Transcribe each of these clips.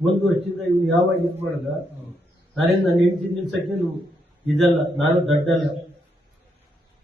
ಒಂದು ವರ್ಷದಿಂದ ಇವ್ನು ಯಾವಾಗ ಇದು ಮಾಡಿದ? ನಾನೇನು ನನ್ನ ಹೆಂಡತಿ ನಿಲ್ಸಕ್ಕೆ ಇದಲ್ಲ, ನಾನು ದಡ್ಡಲ್ಲ.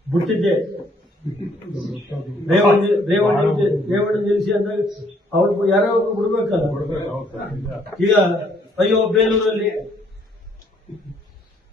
ಬಿಟ್ಟಿದ್ದೆ. ರೇವಣ್ಣ ರೇವಣ್ಣ ರೇವಣ್ಣ ನಿಲ್ಲಿಸಿ ಅಂದಾಗ ಅವ್ರು ಯಾರೋ ಬಿಡ್ಬೇಕಲ್ಲ? ಈಗ ಅಯ್ಯೋ, ಬೇಲೂರಲ್ಲಿ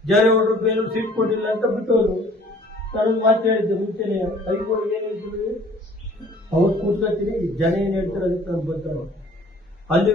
ಜಾರೇಗೌಡರು ಬೇಲೂರು ಸೀಟ್ ಕೊಟ್ಟಿಲ್ಲ ಅಂತ ಬಿಟ್ಟವರು ನಾನು ಮಾತು ಹೇಳಿದ್ದೆ, ಮುಂಚೆನೆ ಹೈಕೋರ್ಟ್ ಏನ್ ಹೇಳ್ತೀವಿ ಅವ್ರು ಕೂತ್ಕೊತೀನಿ ಜನ ಏನು ಹೇಳ್ತಾರೆ ಅದಕ್ಕೆ ನಾನು ಬರ್ತಾರೆ ಅಲ್ಲಿ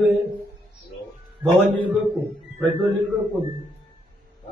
ಭವನ್ ನಿಲ್ಬೇಕು ಪೆಟ್ರೋಲ್ ನಿಲ್ಬೇಕು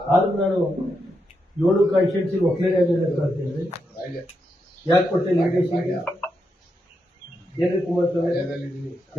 ಆದ್ರೂ ನಾನು ಏಳು ಕಾನ್ಸ್ಟಿಟ್ಯೂನ್ಸಿ ಆಗಿಲ್ಲ ಆಗಿರ್ತೀನಿ ಯಾಕೆ ಕೊಟ್ಟೆ ಲಿಮಿಟೇಷನ್ ಏನ್ರಿ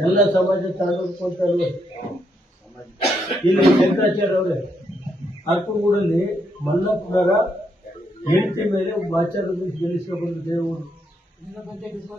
ಎಲ್ಲ ಸಮಾಜ ಅಂತ ಇಲ್ಲಿ ಶಂಕರಾಚಾರ್ಯ ಅವರೇ ಅರ್ಕಗೂಡಲ್ಲಿ ಮಲ್ಲಪ್ಪನವರ ಹೆಂಡತಿ ಮೇಲೆ ಆಚಾರ ಗೆಲ್ಲಿಸ್ಕೊಂಡು ದೇವರು.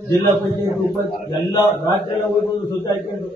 ಜಿಲ್ಲಾ ಪಂಚಾಯತ್ ಉಪ ಎಲ್ಲ ರಾಜ್ಯ ಹೋಗ್ಬೋದು ಸುತ್ತಾಡ್ಕೊಂಡು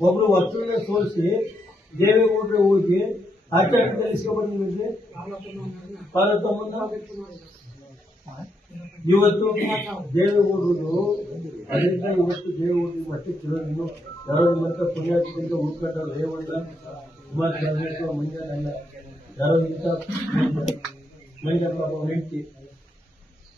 ಒಬ್ರು ವಸ್ತುವಿನ ಸೋಲಿಸಿ ದೇವೇಗೌಡರು ಹೋಗಿ ಆಚಾರ್ಯ ಗೆಲ್ಲಿಸ್ಕೊಂಡ್ಬಂದಿದ್ರೆ ಪಾರ್ವತಮ್ಮನ ಇವತ್ತು ದೇವೇಗೌಡರು ಅದರಿಂದ ಇವತ್ತು ದೇವೇಗೌಡರು ಮತ್ತೆ ಕೆಲವೊಂದು ಯಾರು ಮತ್ತೆ ಪುಣ್ಯಾತ್ಮದಿಂದ ಹುಡ್ಕೊಂಡವ್ರು ರೇವಣ್ಣ, ಕುಮಾರ್ ಮಂಜಾನಲ್ಲ ಯಾರೋ ಇಂಥ ಮಂಜಪ್ಪ ಹೆಂಡತಿ.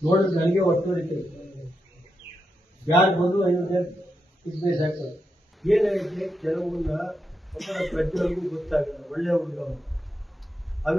ನೋಡಿದ್ರೆ ನನಗೆ ಒಟ್ಟುವರಿಕೆ ಯಾರು ಬಂದು ಐನೂರು ಇದ್ದೇ ಸಾಕು. ಏನಾಯ್ತು ಕೆಲವನ್ನ ಒಬ್ಬರ ಪ್ರತಿಯೊಂದು ಗೊತ್ತಾಗಲ್ಲ, ಒಳ್ಳೆ ಹುಡುಗ ಅವನು.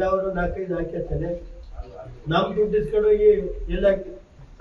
ಅವರು ನಾಲ್ಕೈದು ಹಾಕಿರ್ತಾನೆ ನಮ್ ದುಡ್ಡು ಇಸ್ಕೊಂಡು ಹೋಗಿ ಎಲ್ಲ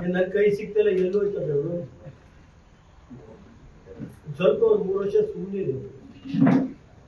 ನನ್ನ ಕೈ ಎಲ್ಲೂ ಹೋಯ್ತದೆ ಅವರು ಸ್ವಲ್ಪ ಒಂದು ಮೂರು ವರ್ಷ ಸುಮ್ಮನೆ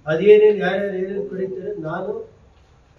ಅದೇನೇನು, ಯಾರ್ಯಾರು ಏನೇನು ಕಡಿತಾರೆ ನಾನು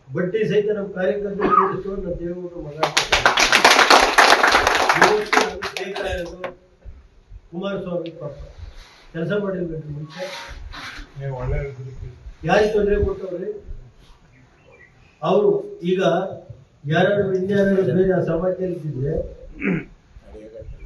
ಬಡ್ಡಿ ಸಹಿತ ನಮ್ಮ ಕಾರ್ಯಕರ್ತರು ಕೂಡಿಸ್ಕೊಂಡು ನಮ್ಮ ದೇವರು ಮಗ ಕುಮಾರಸ್ವಾಮಿ ಪಾಪ. ಕೆಲಸ ಮಾಡಿರ್ಬೇಕು ಮುಂಚೆ. ಯಾರಿಗೆ ತೊಂದರೆ ಕೊಟ್ಟವ್ರಿ? ಅವರು ಈಗ ಯಾರು ವಿಜ್ಞಾನ ಬೇರೆ ಆ ಸಮಾಜದಲ್ಲಿ ಇದ್ದಿದ್ರೆ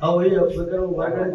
ಆ ಬೇಕಾದ್ರೆ ಹೊರಗಡೆ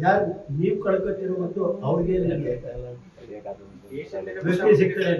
ಯಾರು ನೀವು ಕಳ್ಕೊತಿರೋ ಮತ್ತು ಅವ್ರಿಗೆ ವ್ಯಕ್ತಿ ಸಿಗ್ತಾರೆ